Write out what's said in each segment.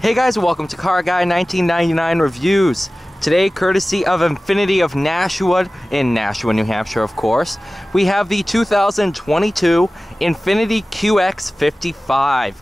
Hey guys, welcome to Car Guy 1999 Reviews. Today, courtesy of Infiniti of Nashua, in Nashua, New Hampshire, of course, we have the 2022 Infiniti QX55.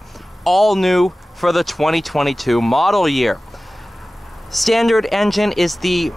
All new for the 2022 model year. Standard engine is the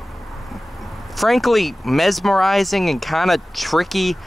frankly mesmerizing and kind of tricky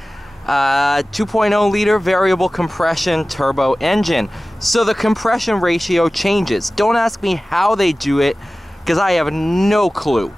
uh, 2.0 liter variable compression turbo engine. So the compression ratio changes. Don't ask me how they do it because I have no clue.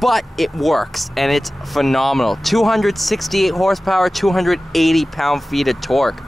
But it works and it's phenomenal. 268 horsepower, 280 pound feet of torque.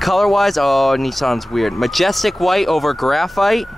Color wise, oh, Nissan's weird. Majestic white over graphite.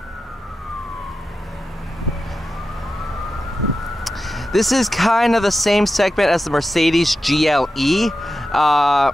This is kind of the same segment as the Mercedes GLE, uh,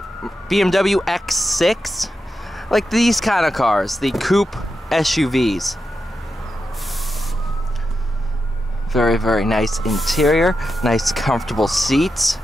BMW X6, like these kind of cars, the coupe SUVs. Very, very nice interior, nice comfortable seats.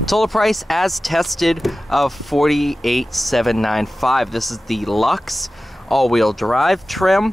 Total price as tested of 48795 This is the Lux all-wheel drive trim.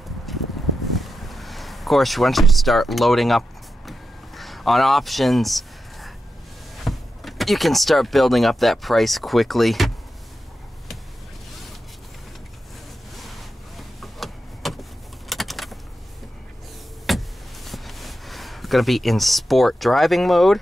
Of course, once you start loading up on options, you can start building up that price quickly. Gonna be in sport driving mode.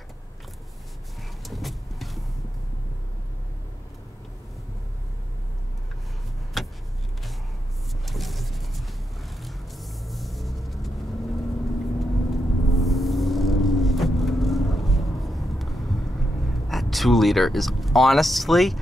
Two liter is honestly,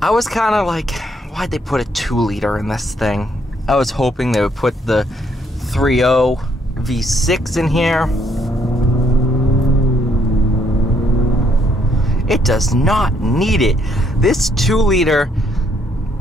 I was kind of like, why'd they put a two liter in this thing? I was hoping they would put the 3.0 V6 in here. It does not need it. This two liter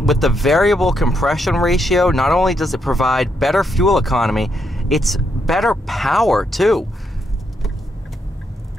with the variable compression ratio, not only does it provide better fuel economy, it's better power too.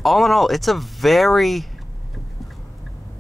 All in all, it's a very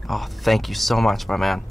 Oh, thank you so much, my man.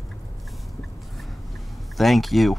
Thank you.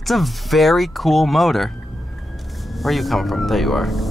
It's a very cool motor. Where are you coming from? There you are.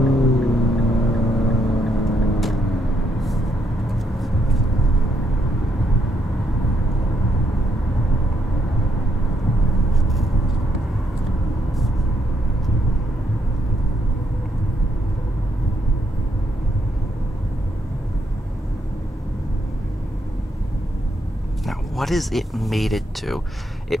Now, what is it mated to? It.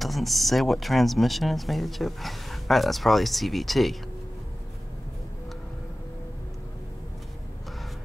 Doesn't say what transmission it's mated to. Alright, that's probably CVT.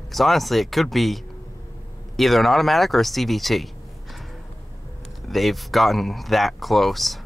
Because honestly, it could be either an automatic or a CVT. They've gotten that close.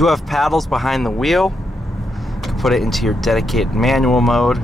Do have paddles behind the wheel. You can put it into your dedicated manual mode.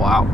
Wow.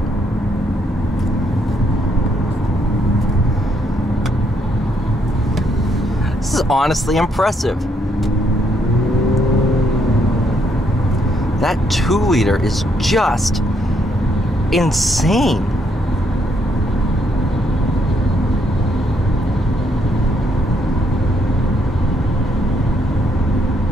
This is honestly impressive. That two liter is just insane.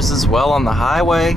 Cruises well on the highway.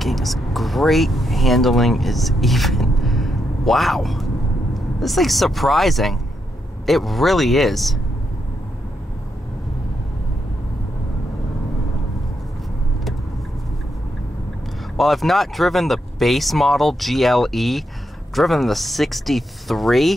Braking is great. Handling is even. Wow. This thing's surprising. It really is. While I've not driven the base model GLE, driven the 63,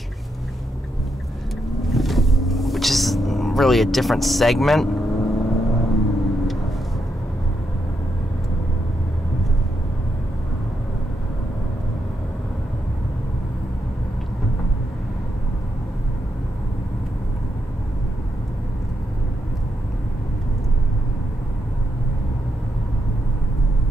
which is really a different segment.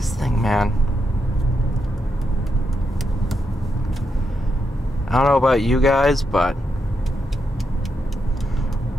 This thing, man. I don't know about you guys, but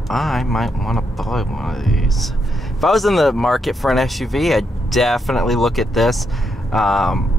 I might want to buy one of these. If I was in the market for an SUV, I'd definitely look at this. Um,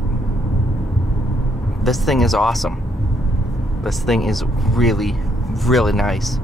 this thing is awesome. This thing is really, really nice.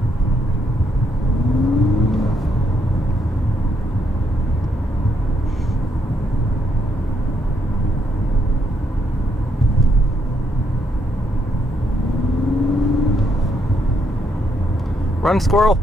Run, squirrel.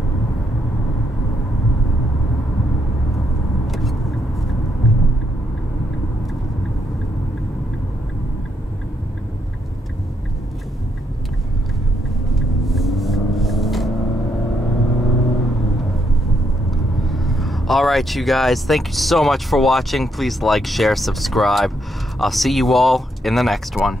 All right, you guys, thank you so much for watching. Please like, share, subscribe. I'll see you all in the next one.